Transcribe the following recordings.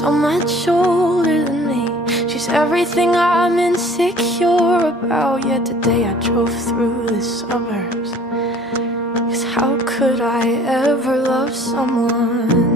So much older than me. She's everything I'm insecure about. Yet today I drove through the suburbs. Cause how could I ever love someone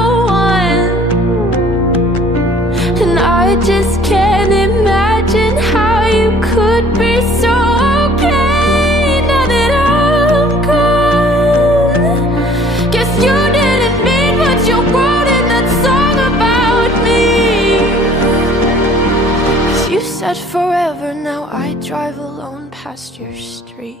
drive alone past your street.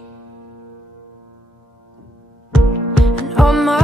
And all my